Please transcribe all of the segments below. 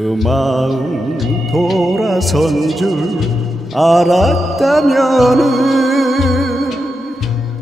그 마음 돌아선 줄 알았다면은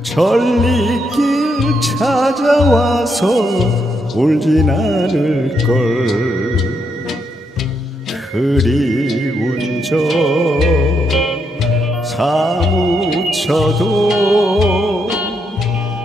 전리길 찾아와서 울진 않을 걸. 그리운 저 사무쳐도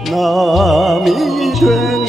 남이 된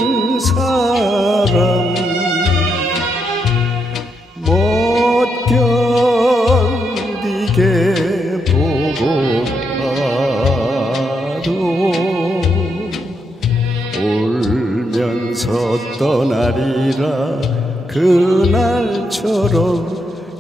울면서 떠나리라 그날처럼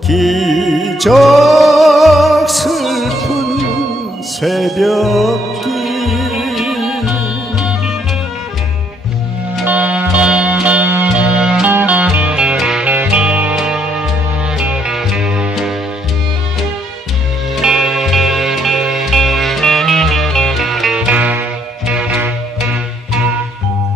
기적 슬픈 새벽길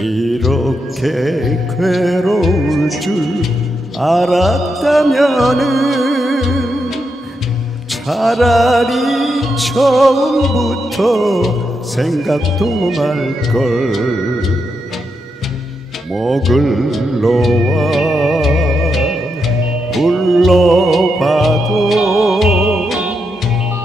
이렇게 괴로울 줄 알았다면은 차라리 처음부터 생각도 말걸. 놓아 불러봐도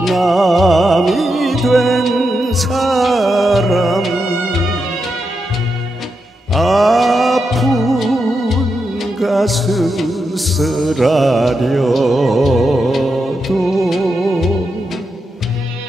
남이 된 사람 아픈 가슴 쓰라려도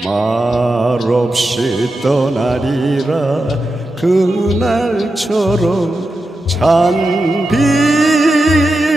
말없이 떠나리라. 그날처럼 잔비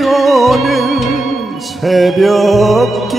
오는 새벽길